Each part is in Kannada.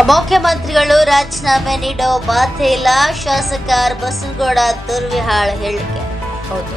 ಮುಖ್ಯಮಂತ್ರಿಗಳು ರಾಜೀನಾಮೆ ನೀಡೋ ಮಾತೇ ಇಲ್ಲ. ಶಾಸಕ ಬಸನಗೌಡ ತುರ್ವಿಹಾಳ್ ಹೇಳಿಕೆ. ಹೌದು.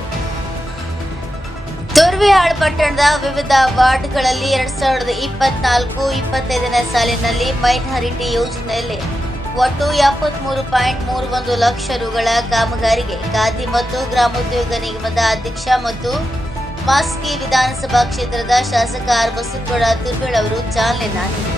ತುರ್ವಿಹಾಳ್ ಪಟ್ಟಣದ ವಿವಿಧ ವಾರ್ಡ್ಗಳಲ್ಲಿ ಎರಡ್ ಸಾವಿರದ ಇಪ್ಪತ್ನಾಲ್ಕು ಇಪ್ಪತ್ತೈದನೇ ಸಾಲಿನಲ್ಲಿ ಮೈನಾರಿಟಿ ಯೋಜನೆಯಲ್ಲಿ ಒಟ್ಟು ಎಪ್ಪತ್ಮೂರು ಪಾಯಿಂಟ್ ಮೂರು ಒಂದು ಲಕ್ಷ ರುಗಳ ಕಾಮಗಾರಿಗೆ ಖಾದಿ ಮತ್ತು ಗ್ರಾಮೋದ್ಯೋಗ ನಿಗಮದ ಅಧ್ಯಕ್ಷ ಮತ್ತು ಮಾಸ್ಕಿ ವಿಧಾನಸಭಾ ಕ್ಷೇತ್ರದ ಶಾಸಕ ಆರ್ ಬಸನಗೌಡ ತುರ್ವಿಹಾಳ್ ಅವರು ಚಾಲನೆ ನೀಡಿದರು.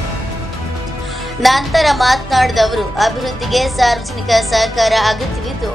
ನಂತರ ಮಾತನಾಡಿದ ಅವರು ಅಭಿವೃದ್ಧಿಗೆ ಸಾರ್ವಜನಿಕ ಸಹಕಾರ ಅಗತ್ಯವಿದ್ದು,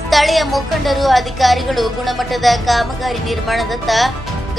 ಸ್ಥಳೀಯ ಮುಖಂಡರು, ಅಧಿಕಾರಿಗಳು, ಗುಣಮಟ್ಟದ ಕಾಮಗಾರಿ ನಿರ್ಮಾಣದತ್ತ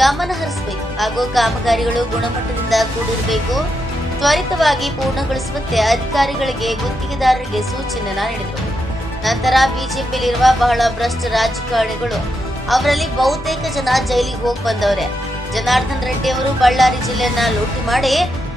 ಗಮನ ಹರಿಸಬೇಕು ಹಾಗೂ ಕಾಮಗಾರಿಗಳು ಗುಣಮಟ್ಟದಿಂದ ಕೂಡಿರಬೇಕು, ತ್ವರಿತವಾಗಿ ಪೂರ್ಣಗೊಳಿಸುವಂತೆ ಅಧಿಕಾರಿಗಳಿಗೆ, ಗುತ್ತಿಗೆದಾರರಿಗೆ ಸೂಚನೆ ನೀಡಿದರು. ನಂತರ ಬಿಜೆಪಿಯಲ್ಲಿರುವ ಬಹಳ ಭ್ರಷ್ಟ ರಾಜಕಾರಣಿಗಳು, ಅವರಲ್ಲಿ ಬಹುತೇಕ ಜನ ಜೈಲಿಗೆ ಹೋಗಿ ಬಂದವರೇ. ಜನಾರ್ದನ್ ರೆಡ್ಡಿ ಅವರು ಬಳ್ಳಾರಿ ಜಿಲ್ಲೆಯನ್ನ ಲೂಟಿ ಮಾಡಿ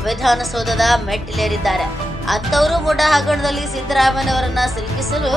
ವಿಧಾನಸೌಧದ ಮೆಟ್ಟಿಲೇರಿದ್ದಾರೆ. ಅಂತವರು ಮುಡ ಹಗರಣದಲ್ಲಿ ಸಿದ್ದರಾಮಯ್ಯನವರನ್ನ ಸಿಲುಕಿಸಲು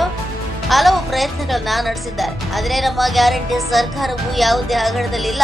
ಹಲವು ಪ್ರಯತ್ನಗಳನ್ನ ನಡೆಸಿದ್ದಾರೆ. ಆದರೆ ನಮ್ಮ ಗ್ಯಾರಂಟಿ ಸರ್ಕಾರವು ಯಾವುದೇ ಹಗರಣದಲ್ಲಿಲ್ಲ.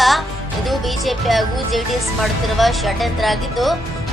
ಇದು ಬಿಜೆಪಿ ಹಾಗೂ ಜೆಡಿಎಸ್ ಮಾಡುತ್ತಿರುವ ಷಡ್ಯಂತ್ರ ಆಗಿದ್ದು,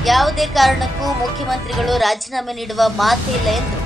ಯಾವುದೇ ಕಾರಣಕ್ಕೂ ಮುಖ್ಯಮಂತ್ರಿಗಳು ರಾಜೀನಾಮೆ ನೀಡುವ ಮಾತೇ ಇಲ್ಲ ಎಂದು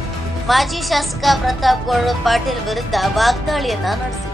ಮಾಜಿ ಶಾಸಕ ಪ್ರತಾಪ್ ಗೌಡ ಪಾಟೀಲ್ ವಿರುದ್ಧ ವಾಗ್ದಾಳಿಯನ್ನ ನಡೆಸಿದರು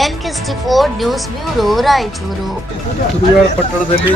N four news bureau Raichur. ಪಟ್ಟಣದಲ್ಲಿ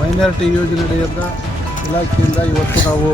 ಮೈನಾರಿಟಿ ಯೋಜನೆಯಿಂದ ಇಲಾಖೆಯಿಂದ ಇವತ್ತು ನಾವು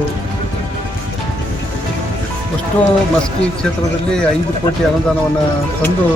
ಅಷ್ಟು ಮಸ್ಕಿ ಕ್ಷೇತ್ರದಲ್ಲಿ ಐದು ಕೋಟಿ ಅನುದಾನವನ್ನು ತಂದು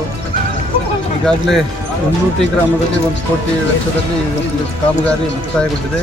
ಈಗಾಗಲೇ ಒಂದೂಟಿ ಗ್ರಾಮದಲ್ಲಿ ಒಂದು ಕೋಟಿ ವೆಚ್ಚದಲ್ಲಿ ಒಂದು ಕಾಮಗಾರಿ ಮುಕ್ತಾಯಗೊಂಡಿದೆ.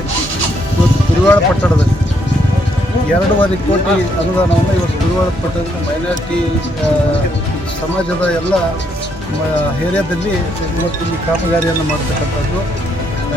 ಇವತ್ತು ಗುರುವಾರ ಪಟ್ಟಣದಲ್ಲಿ ಎರಡೂವರೆ ಕೋಟಿ ಅನುದಾನವನ್ನು ಇವತ್ತು ಪಟ್ಟಣದ ಮೈನಾರಿಟಿ ಸಮಾಜದ ಎಲ್ಲ ಏರಿಯಾದಲ್ಲಿ ಇವತ್ತು ಈ ಕಾಮಗಾರಿಯನ್ನು ಮಾಡ್ತಕ್ಕಂಥದ್ದು.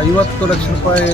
ಐವತ್ತು ಲಕ್ಷ ರೂಪಾಯಿ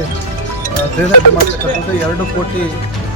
ಡ್ರೈನೇಜ್ ಮಾಡ್ತಕ್ಕಂಥದ್ದು. ಎರಡು ಕೋಟಿ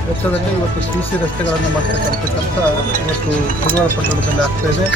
ವೆಚ್ಚದಲ್ಲಿ ಇವತ್ತು ಸಿ ಸಿ ರಸ್ತೆಗಳನ್ನು ಮಾಡ್ತಕ್ಕಂಥಕ್ಕಂಥ ಇವತ್ತು ತುರುವಾಡ ಪಟ್ಟಣದಲ್ಲಿ ಆಗ್ತಾ ಇದೆ.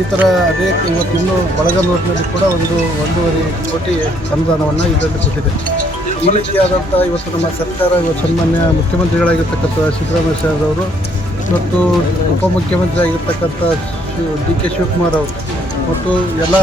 ಈ ಥರ ಅದೇ ಇವತ್ತು ಇನ್ನೂ ಬಳಗನೂರಿನಲ್ಲಿ ಕೂಡ ಒಂದು ಒಂದೂವರೆ ಕೋಟಿ ಅನುದಾನವನ್ನು ಇದರಲ್ಲಿ ಕೊಟ್ಟಿದೆ. ಈ ಇವತ್ತು ನಮ್ಮ ಸರ್ಕಾರ ಸನ್ಮಾನ್ಯ ಮುಖ್ಯಮಂತ್ರಿಗಳಾಗಿರ್ತಕ್ಕಂಥ ಸಿದ್ದರಾಮಯ್ಯ ಸಾಹೇಬ್ರವರು ಇವತ್ತು ಉಪಮುಖ್ಯಮಂತ್ರಿ ಆಗಿರ್ತಕ್ಕಂಥ ಡಿ ಕೆ ಶಿವಕುಮಾರ್ ಅವರು ಮತ್ತು ಎಲ್ಲ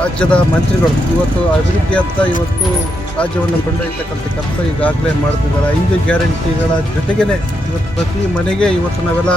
ರಾಜ್ಯದ ಮಂತ್ರಿಗಳು ಇವತ್ತು ಅಭಿವೃದ್ಧಿಯತ್ತ ಇವತ್ತು ರಾಜ್ಯವನ್ನು ಕೊಂಡೊಯ್ತಕ್ಕಂಥ ಕೆಲಸ ಈಗಾಗಲೇ ಮಾಡ್ತಿದ್ದಾರೆ. ಐದು ಗ್ಯಾರಂಟಿಗಳ ಜೊತೆಗೇ ಇವತ್ತು ಪ್ರತಿ ಮನೆಗೆ ಇವತ್ತು ನಾವೆಲ್ಲ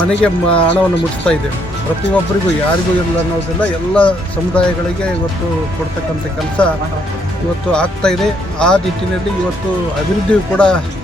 ಮನೆಗೆ ಹಣವನ್ನು ಮುಟ್ಟಿಸ್ತಾ ಇದ್ದೇವೆ. ಪ್ರತಿಯೊಬ್ಬರಿಗೂ ಯಾರಿಗೂ ಇಲ್ಲ ಅನ್ನೋದಿಲ್ಲ, ಎಲ್ಲ ಸಮುದಾಯಗಳಿಗೆ ಇವತ್ತು ಕೊಡ್ತಕ್ಕಂಥ ಕೆಲಸ ಇವತ್ತು ಆಗ್ತಾ ಇದೆ. ಆ ನಿಟ್ಟಿನಲ್ಲಿ ಇವತ್ತು ಅಭಿವೃದ್ಧಿಯು ಕೂಡ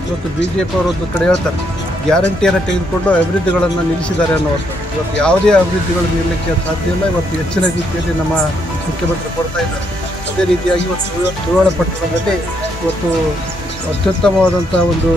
ಇವತ್ತು ಬಿ ಜೆ ಪಿ ಅವರು ಒಂದು ಕಡೆ ಹೇಳ್ತಾರೆ ಗ್ಯಾರಂಟಿಯನ್ನು ತೆಗೆದುಕೊಂಡು ಅಭಿವೃದ್ಧಿಗಳನ್ನು ನಿಲ್ಲಿಸಿದ್ದಾರೆ ಅನ್ನೋದು ಇವತ್ತು ಯಾವುದೇ ಅಭಿವೃದ್ಧಿಗಳು ನಿಲ್ಲಕ್ಕೆ ಸಾಧ್ಯ ಇಲ್ಲ, ಇವತ್ತು ಹೆಚ್ಚಿನ ರೀತಿಯಲ್ಲಿ ನಮ್ಮ ಮುಖ್ಯಮಂತ್ರಿ ಕೊಡ್ತಾ ಇದ್ದಾರೆ. ಅದೇ ರೀತಿಯಾಗಿ ಇವತ್ತು ತ್ರಿವಳ ಪಟ್ಟಣದಲ್ಲಿ ಇವತ್ತು ಅತ್ಯುತ್ತಮವಾದಂಥ ಒಂದು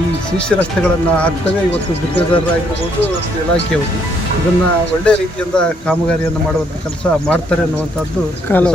ಈ ಶಿಷ್ಯ ರಸ್ತೆಗಳನ್ನು ಹಾಕ್ತವೆ. ಇವತ್ತು ಗುತ್ತಿಗೆದಾರರಾಗಿರ್ಬೋದು ಇಲಾಖೆಯವರು ಇದನ್ನು ಒಳ್ಳೆ ರೀತಿಯಿಂದ ಕಾಮಗಾರಿಯನ್ನು ಮಾಡುವಂಥ ಕೆಲಸ ಮಾಡ್ತಾರೆ ಅನ್ನುವಂಥದ್ದು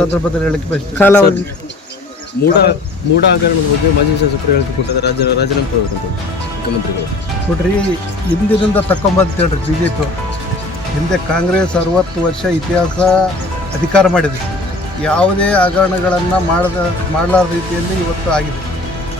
ಸಂದರ್ಭದಲ್ಲಿ ಹೇಳಕ್ಕೆ ಬಯಸ್ತೀನಿ. ಮೂಡ ಮೂಡ ಹಗರಣದ ಬಗ್ಗೆ ಮಾಜಿ ಶಾಸಕರು ಹೇಳಿಕೆ ಕೊಟ್ಟಿದ್ದಾರೆ. ರಾಜ್ಯ ರಾಜೀನಾಮೆ ಮುಖ್ಯಮಂತ್ರಿಗಳು. ನೋಡ್ರಿ ಹಿಂದಿನಿಂದ ತಕ್ಕೊಂಬಂತ ಹೇಳ್ರಿ ಬಿ ಜೆ ಪಿ ಹಿಂದೆ ಕಾಂಗ್ರೆಸ್ ಅರವತ್ತು ವರ್ಷ ಇತಿಹಾಸ ಅಧಿಕಾರ ಮಾಡಿದೆ ಯಾವುದೇ ಹಗರಣಗಳನ್ನು ಮಾಡದ ಮಾಡಲಾರದ ರೀತಿಯಲ್ಲಿ ಇವತ್ತು ಆಗಿದೆ.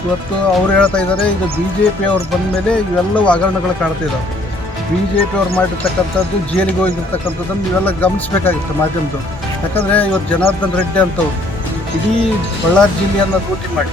ಇವತ್ತು ಅವ್ರು ಹೇಳ್ತಾ ಇದ್ದಾರೆ ಇದು ಬಿ ಜೆ ಪಿ ಅವ್ರು ಬಂದ ಮೇಲೆ ಇವೆಲ್ಲವೂ ಹಗರಣಗಳು ಕಾಣ್ತಾ ಇದ್ದಾವೆ ಬಿ ಜೆ ಪಿ ಅವ್ರು ಮಾಡಿರ್ತಕ್ಕಂಥದ್ದು, ಜೈಲಿಗೆ ಹೋಗಿರ್ತಕ್ಕಂಥದ್ದನ್ನು ಇವೆಲ್ಲ ಗಮನಿಸಬೇಕಾಗಿತ್ತು ಮಾಧ್ಯಮದವ್ರು. ಯಾಕಂದರೆ ಇವತ್ತು ಜನಾರ್ದನ್ ರೆಡ್ಡಿ ಅಂತವ್ರು ಇಡೀ ಬಳ್ಳಾರಿ ಜಿಲ್ಲೆಯನ್ನು ಲೂಟಿ ಮಾಡಿ,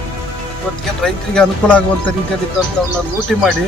ಇವತ್ತಿಗೆ ರೈತರಿಗೆ ಅನುಕೂಲ ಆಗುವಂಥ ರೀತಿಯಲ್ಲಿ ಇದ್ದಂಥವ್ರನ್ನ ಲೂಟಿ ಮಾಡಿ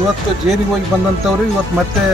ಇವತ್ತು ಜೈಲಿಗೆ ಹೋಗಿ ಬಂದಂಥವ್ರು ಇವತ್ತು ಮತ್ತೆ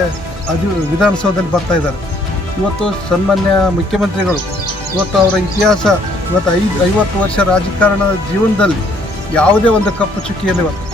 ಅದು ವಿಧಾನಸೌಧದಲ್ಲಿ ಬರ್ತಾ ಇದ್ದಾರೆ. ಇವತ್ತು ಸನ್ಮಾನ್ಯ ಮುಖ್ಯಮಂತ್ರಿಗಳು, ಇವತ್ತು ಅವರ ಇತಿಹಾಸ, ಇವತ್ತು ಐದು, ಐವತ್ತು ವರ್ಷ ರಾಜಕಾರಣ ಜೀವನದಲ್ಲಿ ಯಾವುದೇ ಒಂದು ಕಪ್ಪು ಚುಕ್ಕಿಯಲ್ಲಿ ಇವತ್ತು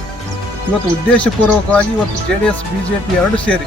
ಇವತ್ತು ಉದ್ದೇಶಪೂರ್ವಕವಾಗಿ ಇವತ್ತು J D S, B J P ಎರಡು ಸೇರಿ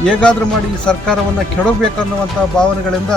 ಹೇಗಾದರೂ ಮಾಡಿ ಈ ಸರ್ಕಾರವನ್ನು ಕೆಡಬೇಕನ್ನುವಂಥ ಭಾವನೆಗಳಿಂದ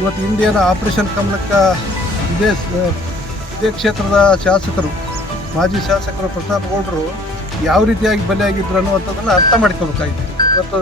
ಇವತ್ತು ಇಂಡಿಯನ್ ಆಪರೇಷನ್ ಕಮಲಕ್ಕೆ ಇದೇ ಇದೇ ಕ್ಷೇತ್ರದ ಶಾಸಕರು, ಮಾಜಿ ಶಾಸಕರು ಪ್ರತಾಪ್ ಗೌಡರು ಯಾವ ರೀತಿಯಾಗಿ ಬಲಿಯಾಗಿದ್ದರು ಅನ್ನುವಂಥದ್ದನ್ನು ಅರ್ಥ ಮಾಡ್ಕೋಬೇಕಾಗಿದೆ ಇವತ್ತು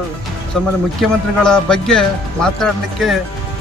ಸಾಮಾನ್ಯ ಮುಖ್ಯಮಂತ್ರಿಗಳ ಬಗ್ಗೆ ಮಾತಾಡಲಿಕ್ಕೆ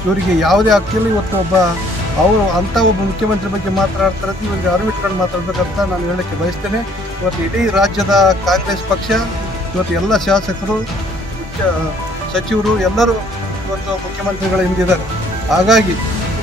ಇವರಿಗೆ ಯಾವುದೇ ಆಗ್ತಿಲ್ಲ ಇವತ್ತು ಒಬ್ಬ ಅವರು ಅಂಥ ಒಬ್ಬ ಮುಖ್ಯಮಂತ್ರಿ ಬಗ್ಗೆ ಮಾತನಾಡ್ತಾರೆ ಇವರಿಗೆ ಅರಿವಿಟ್ಕೊಂಡು ಮಾತಾಡ್ಬೇಕಂತ ನಾನು ಹೇಳಕ್ಕೆ ಬಯಸ್ತೇನೆ. ಇವತ್ತು ಇಡೀ ರಾಜ್ಯದ ಕಾಂಗ್ರೆಸ್ ಪಕ್ಷ, ಇವತ್ತು ಎಲ್ಲ ಶಾಸಕರು ಸಚಿವರು, ಎಲ್ಲರೂ ಇವತ್ತು ಮುಖ್ಯಮಂತ್ರಿಗಳ ಹಿಂದಿದ್ದಾರೆ. ಹಾಗಾಗಿ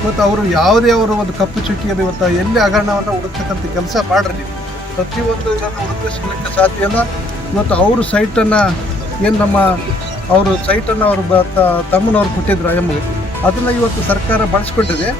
ಇವತ್ತು ಅವರು ಯಾವುದೇ ಅವರು ಒಂದು ಕಪ್ಪು ಚುಕ್ಕಿಯಲ್ಲಿ ಇವತ್ತು ಎಲ್ಲಿ ಹಗರಣವನ್ನು ಹುಡುಕ್ತಕ್ಕಂಥ ಕೆಲಸ ಮಾಡ್ರಿ ನೀವು. ಪ್ರತಿಯೊಂದು ಇದನ್ನು ಹುಡುಕ ಸಿಗಲಿಕ್ಕೆ ಸಾಧ್ಯ ಇಲ್ಲ. ಇವತ್ತು ಅವರು ಸೈಟನ್ನು, ಏನು ನಮ್ಮ ಅವರು ಸೈಟನ್ನು ಅವರು ಬ ತಮ್ಮನವ್ರು ಕೊಟ್ಟಿದ್ರು ಎಮ್ಮಗೆ ಅದನ್ನು ಇವತ್ತು ಸರ್ಕಾರ ಬಳಸ್ಕೊಂಡಿದೆ.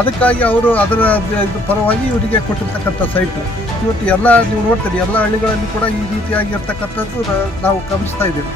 ಅದಕ್ಕಾಗಿ ಅವರು ಅದರ ಇದು ಪರವಾಗಿ ಇವರಿಗೆ ಕೊಟ್ಟಿರ್ತಕ್ಕಂಥ ಸೈಟ್. ಇವತ್ತು ಎಲ್ಲ ನೀವು ನೋಡ್ತೀರಿ, ಎಲ್ಲ ಹಳ್ಳಿಗಳಲ್ಲಿ ಕೂಡ ಈ ರೀತಿಯಾಗಿ ಇರ್ತಕ್ಕಂಥದ್ದು ನಾವು ಗಮನಿಸ್ತಾ ಇದ್ದೀವಿ.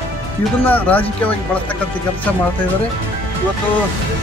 ಇದನ್ನು ರಾಜಕೀಯವಾಗಿ ಬಳಸ್ತಕ್ಕಂಥ ಕೆಲಸ ಮಾಡ್ತಾ ಇದ್ದಾರೆ. ಇವತ್ತು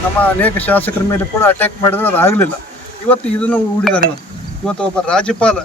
ನಮ್ಮ ಅನೇಕ ಶಾಸಕರ ಮೇಲೆ ಕೂಡ ಅಟ್ಯಾಕ್ ಮಾಡಿದ್ರೆ ಅದು ಆಗಲಿಲ್ಲ. ಇವತ್ತು ಇದನ್ನು ಹೂಡಿದ್ದಾರೆ ಇವತ್ತು ಇವತ್ತು ಒಬ್ಬ ರಾಜ್ಯಪಾಲ,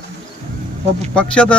ಒಬ್ಬ ಪಕ್ಷದ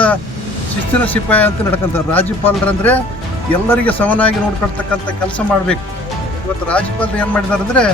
ಶಿಸ್ತಿನ ಸಿಪಾಯಿ ಅಂತ ನಡ್ಕೊಂತಾರೆ ರಾಜ್ಯಪಾಲರಂದರೆ ಎಲ್ಲರಿಗೆ ಸಮನಾಗಿ ನೋಡ್ಕೊಳ್ತಕ್ಕಂಥ ಕೆಲಸ ಮಾಡಬೇಕು. ಇವತ್ತು ರಾಜ್ಯಪಾಲರು ಏನು ಮಾಡಿದ್ದಾರೆ ಅಂದರೆ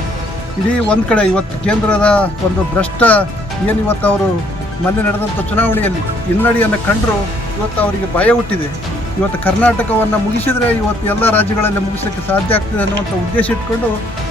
ಇಡೀ ಒಂದು ಕಡೆ ಇವತ್ತು ಕೇಂದ್ರದ ಒಂದು ಭ್ರಷ್ಟ ಏನು ಇವತ್ತು ಅವರು ಮೊನ್ನೆ ನಡೆದಂಥ ಚುನಾವಣೆಯಲ್ಲಿ ಹಿನ್ನಡೆಯನ್ನು ಕಂಡರು, ಇವತ್ತು ಅವರಿಗೆ ಭಯ ಹುಟ್ಟಿದೆ. ಇವತ್ತು ಕರ್ನಾಟಕವನ್ನು ಮುಗಿಸಿದರೆ ಇವತ್ತು ಎಲ್ಲ ರಾಜ್ಯಗಳಲ್ಲಿ ಮುಗಿಸೋಕ್ಕೆ ಸಾಧ್ಯ ಆಗ್ತದೆ ಅನ್ನುವಂಥ ಉದ್ದೇಶ ಇಟ್ಕೊಂಡು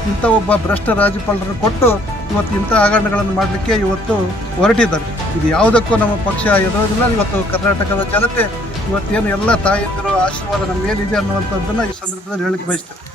ಇಂಥ ಒಬ್ಬ ಭ್ರಷ್ಟ ರಾಜ್ಯಪಾಲರನ್ನು ಕೊಟ್ಟು ಇವತ್ತು ಇಂಥ ಹಗರಣಗಳನ್ನು ಮಾಡಲಿಕ್ಕೆ ಇವತ್ತು ಹೊರಟಿದ್ದಾರೆ. ಇದು ಯಾವುದಕ್ಕೂ ನಮ್ಮ ಪಕ್ಷ ಎದುರೋದಿಲ್ಲ. ಇವತ್ತು ಕರ್ನಾಟಕದ ಜನತೆ ಇವತ್ತೇನು ಎಲ್ಲ ತಾಯಂದಿರು ಆಶೀರ್ವಾದ ನಮ್ಮ ಮೇಲಿದೆ ಅನ್ನುವಂಥದ್ದನ್ನು ಈ ಸಂದರ್ಭದಲ್ಲಿ ಹೇಳಕ್ಕೆ ಬಯಸ್ತೇನೆ.